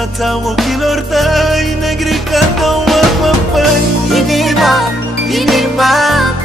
Dulceața ochilor tăi, negri ca două păpăi Inima, inima,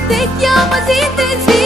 Te cheamă zi de zi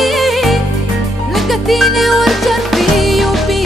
Lângă tine orice-ar fi Iubirea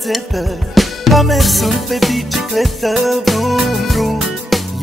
fără rețetă Ca mersul pe bicicletă Vrum, vrum.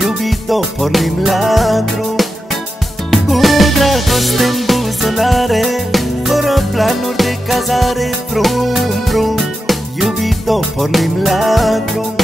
Iubito, pornim la drum. Cu dragoste în buzunare Fără planuri de cazare Vrum, vrum. Iubito, pornim la drum.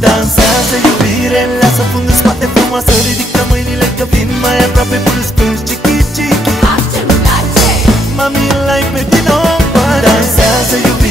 Dansează iubire, lasă fundul în spate frumoasă Ridică mâinile că vin mai aproape Plâns, plâns, chichi, chichi Mami, like pe tine Dansează iubire, lasă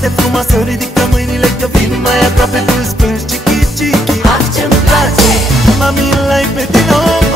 fundul în spate frumoasă Ridică mâinile că vin mai aproape Plâns, plâns, chichi, chichi Mami, like pe tine Să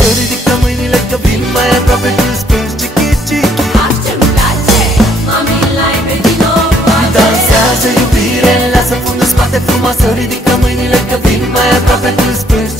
spate frumoasă Ridică mâinile că vin mai aproape Plâns, plâns, chichi, chichi Mami, lai pe din nou Dansează iubire, lasă fundul în spate frumoasă Ridică mâinile că vin mai aproape Plâns, plâns,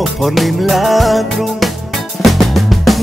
Iubito, pornim la drum.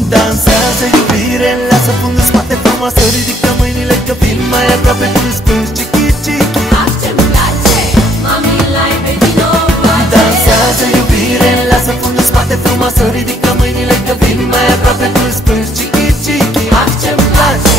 Dansează iubire, lasă fundul spate frumoasă Ridică mâinile că vin mai aproape Plâns, plâns, chichi, chichi Ac ce-mi place Mami, like pe tine o place. Dansează iubire, lasă fundul spate frumoasă Ridică mâinile că vin mai aproape Plâns, plâns, chichi, chichi Ac ce-mi place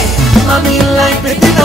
Mami, like pe tine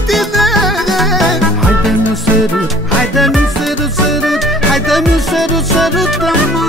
reclamar.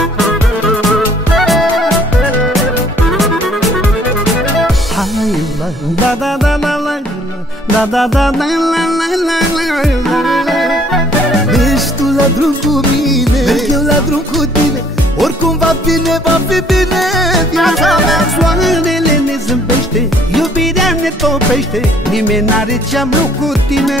Nimeni n-are ce-am eu cu tine.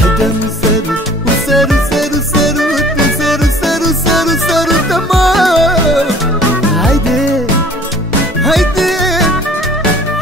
Haide-mi un sărut, un sărut, sărut, sărut Un sărut, sărut, sărut, sărută-mă Haide, haide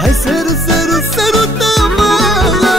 Hai sărut, sărut, sărută-mă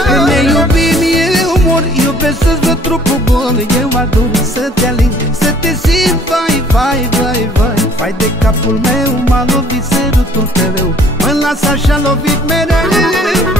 Când ne iubim eu mor Iubesc să-ți văd trupul gol Eu ador să te alin Să te simt vai, vai, vai, vai. Vai de capul meu M-a lovit sărutul tău. Mă las așa lovit mereu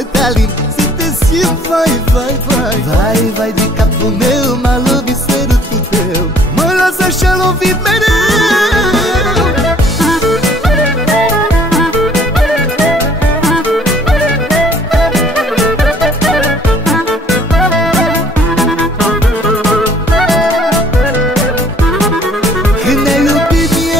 você tá lindo Se vai, vai, vai. Vai, vai de capo meu, maluco, ser o teu Mano, essa chama o viverão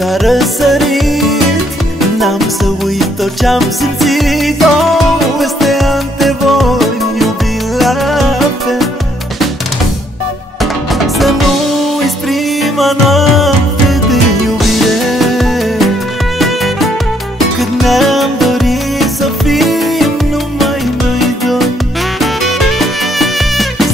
la răsărit. N-am să uit tot ce-am simțit.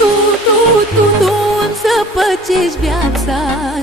tu, tu, tu, tu îmi să păcești viața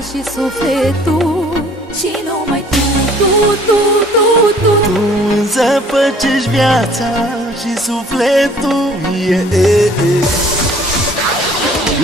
și sufletul Și numai tu, tu, tu, tu, tu Tu să păcești viața și sufletul e, e, e.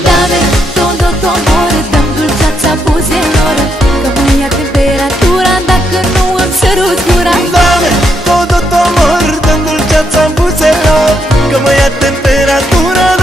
Dale, tondo, tomore, dăm dulceața buzelor Că mâine temperatura dacă nu îmi sărut gura Dale, tondo, tomor, dăm dulceața buzelor Că mă ia temperatura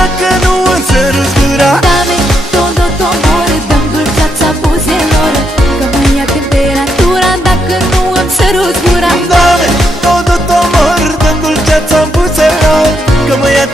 dacă nu înțelegi gura. Dame todo tu amor Dăm dulceața buzelor. Că ia temperatura Dacă nu înțelegi gura. Dame todo tu amor Dăm dulceața buzelor. Că mânia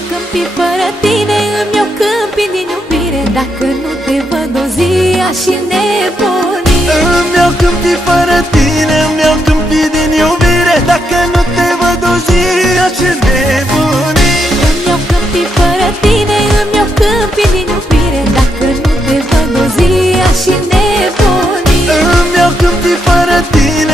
o câmpii fără tine Îmi iau câmpii din iubire. Dacă nu te văd o zi aș și nebuni Îmi iau câmpii fără tine Îmi iau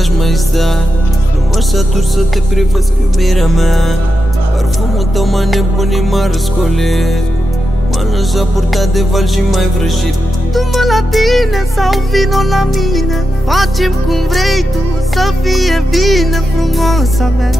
aș mai sta. Nu m-aș satur să te privesc, iubirea mea. Parfumul tău m-a nebunit, m-a răscolit. M-a lăsat purtat de val și mai vrăjit. Du-mă la tine sau vino la mine. Facem cum vrei tu să fie bine frumoasa mea.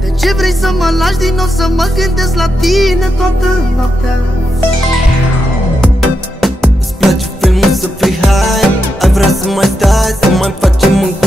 De ce vrei să mă lași din nou să mă gândesc la tine toată noaptea? Îți place filmul să fii hai Ai vrea să mai stai, să mai facem un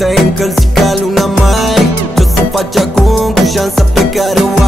te încălzi ca luna mai. Ce o să faci acum cu șansa pe care o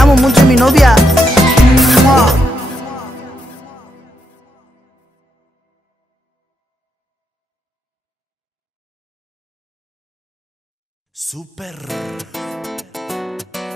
amo mucho mi novia. ¡Mua! Super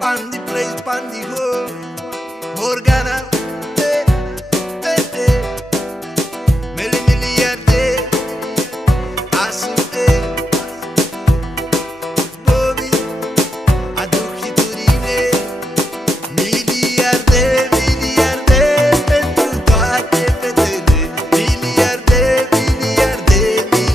Pandy Place Pandy Girl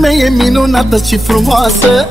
Ce femeie minunată și frumoasă.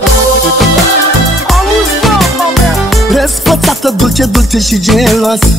Auzi, mama mea. Răsfățată, dulce, dulce și geloasă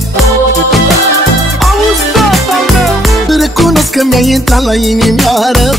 Auzi, tata mea Recunosc că mi-ai intrat la inimioară.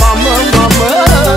Mamă, mamă.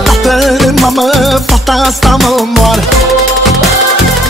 Tată, mamă, fata asta mă omoară.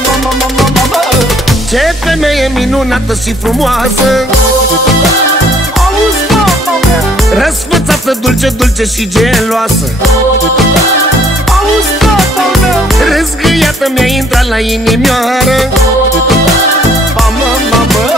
Mamă, mamă, mamă. Ce femeie minunată și frumoasă. Auzi, mama mea Răsfățată, dulce, dulce și geloasă. Auzi, tata meu. Răzgâiată mi-a intrat la inimioară. Mamă, mamă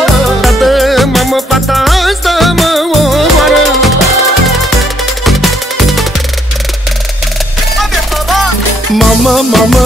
Tată, mamă, fata asta mă omoară. Mamă, mamă Mamă,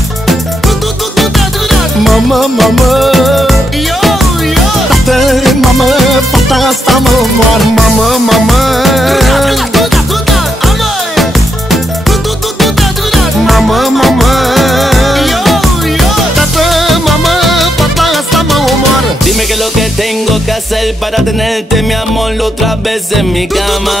hacer para tenerte mi amor otra vez en mi cama.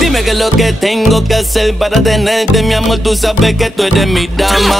Dime qué es lo que tengo que hacer para tenerte mi amor, tú sabes que tú eres mi dama.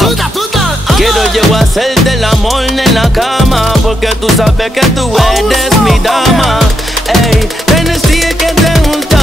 Quiero yo hacerte el amor en la cama Porque tú sabes que tú eres mi dama. Ey, tienes que te gusta.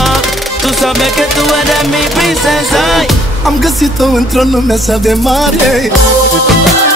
Tú sabes que tú eres mi princesa. Am găsit-o într-o lume așa de mare Auzi, mama mea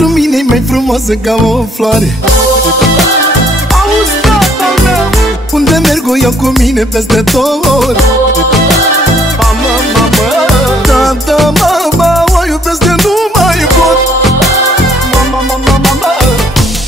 Pentru mine e mai frumoasă ca o floare. Auzi, tata meu. Unde merg o iau cu mine peste tot? Mamă, mamă. Tata, mama, o iubesc de nu mai pot. Mama, mama, mama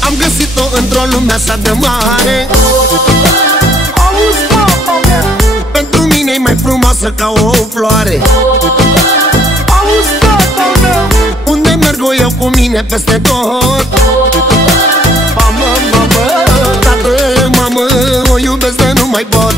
Am găsit-o într-o lume așa de mare. Auzi, mama mea Pentru mine e mai frumoasă ca o floare cu mine peste tot. Mamă, mamă Tată, mamă O iubesc de nu mai pot.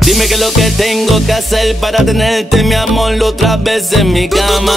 Dime qué es lo que tengo que hacer para tenerte mi amor otra vez en mi cama.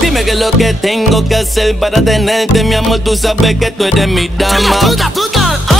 Dime qué es lo que tengo que hacer para tenerte mi amor, tú sabes que tú eres mi dama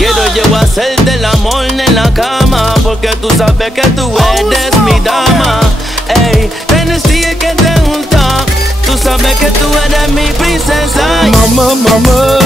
Quiero yo hacerte el amor en la cama Porque tú sabes que tú eres mi dama. Ey, tienes que te gusta. Tú sabes que tú eres mi princesa. Mamă, mamă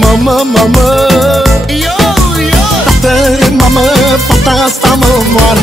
Mamă, mamă Tată, mamă, fata asta mă omoară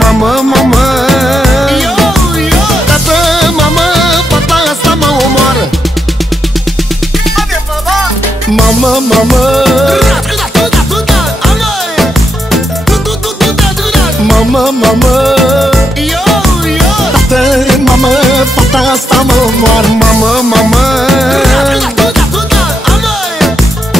Mamă, mamă mama. mama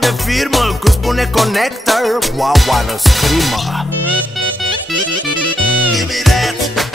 de firmă cu spune connector. Wow, oară scrimă. Give me that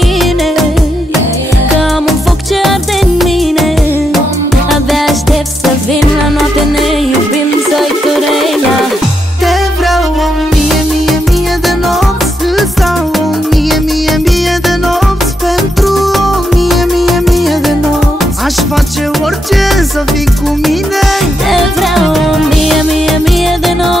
orice să fii cu mine. Te vreau mie, mie, mie de noi